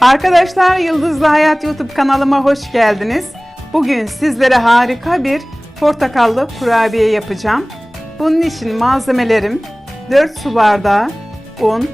Arkadaşlar Yıldızlı Hayat YouTube kanalıma hoş geldiniz. Bugün sizlere harika bir portakallı kurabiye yapacağım. Bunun için malzemelerim 4 su bardağı un,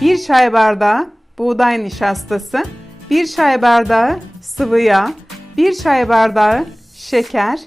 1 çay bardağı buğday nişastası, 1 çay bardağı sıvı yağ, 1 çay bardağı şeker,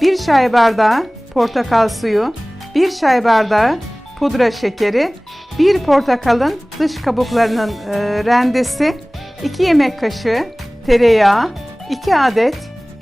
1 çay bardağı portakal suyu, 1 çay bardağı pudra şekeri, 1 portakalın dış kabuklarının e, rendesi, 2 yemek kaşığı tereyağı, 2 adet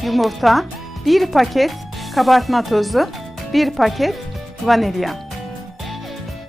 yumurta, 1 paket kabartma tozu, 1 paket vanilya.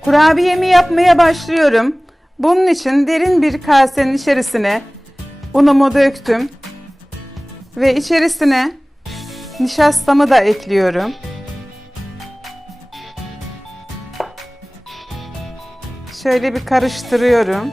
Kurabiyemi yapmaya başlıyorum. Bunun için derin bir kasenin içerisine unumu döktüm ve içerisine nişastamı da ekliyorum. Şöyle bir karıştırıyorum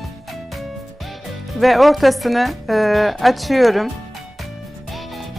ve ortasını e, açıyorum.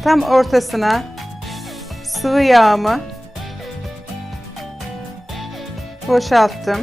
Tam ortasına sıvı yağımı boşalttım.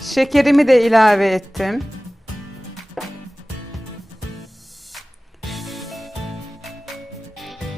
Şekerimi de ilave ettim.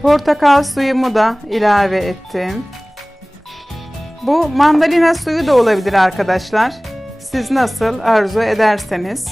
Portakal suyumu da ilave ettim. Bu mandalina suyu da olabilir arkadaşlar. Siz nasıl arzu ederseniz.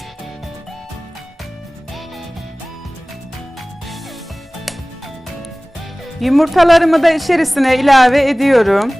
Yumurtalarımı da içerisine ilave ediyorum.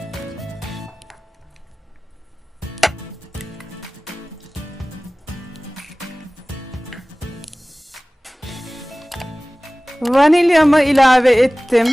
Vanilyamı ilave ettim.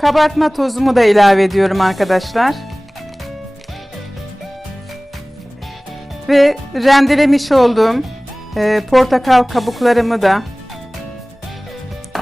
Kabartma tozumu da ilave ediyorum arkadaşlar. Ve rendelemiş olduğum e, portakal kabuklarımı da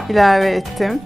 ilave ettim.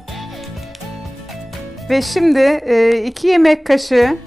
Ve şimdi 2 yemek kaşığı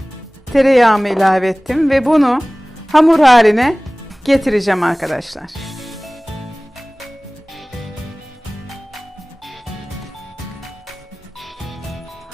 tereyağımı ilave ettim ve bunu hamur haline getireceğim arkadaşlar.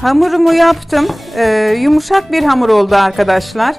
Hamurumu yaptım. Ee, yumuşak bir hamur oldu arkadaşlar.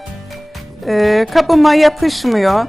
Ee, kabıma yapışmıyor.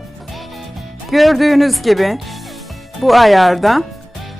Gördüğünüz gibi bu ayarda.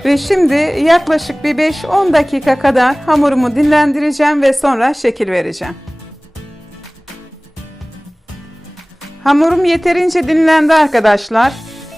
Ve şimdi yaklaşık bir 5-10 dakika kadar hamurumu dinlendireceğim ve sonra şekil vereceğim. Hamurum yeterince dinlendi arkadaşlar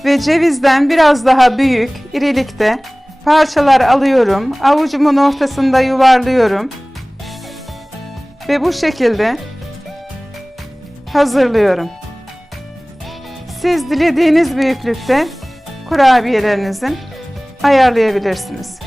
ve cevizden biraz daha büyük irilikte parçalar alıyorum. Avucumun ortasında yuvarlıyorum. Ve bu şekilde hazırlıyorum. Siz dilediğiniz büyüklükte kurabiyelerinizin ayarlayabilirsiniz.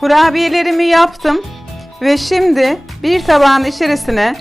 Kurabiyelerimi yaptım ve şimdi bir tabağın içerisine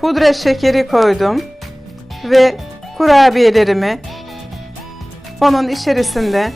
pudra şekeri koydum ve kurabiyelerimi onun içerisinde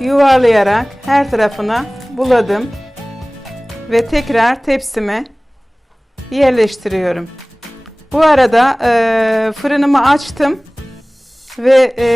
yuvarlayarak her tarafına buladım ve tekrar tepsime yerleştiriyorum. Bu arada e, fırınımı açtım ve e,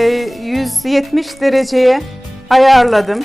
170 dereceye ayarladım.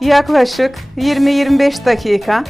Yaklaşık 20-25 dakika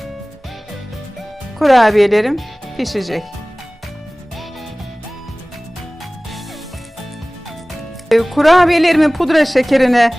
kurabiyelerim pişecek. Kurabiyelerimi pudra şekerine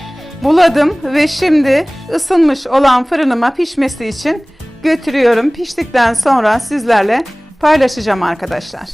buladım ve şimdi ısınmış olan fırınıma pişmesi için götürüyorum. Piştikten sonra sizlerle paylaşacağım arkadaşlar.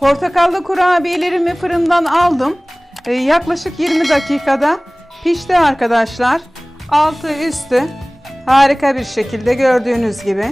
Portakallı kurabiyelerimi fırından aldım. E, yaklaşık 20 dakikada pişti arkadaşlar. Altı üstü harika bir şekilde gördüğünüz gibi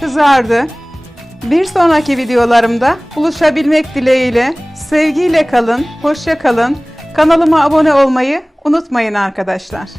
kızardı. Bir sonraki videolarımda buluşabilmek dileğiyle sevgiyle kalın, hoşça kalın. Kanalıma abone olmayı unutmayın arkadaşlar.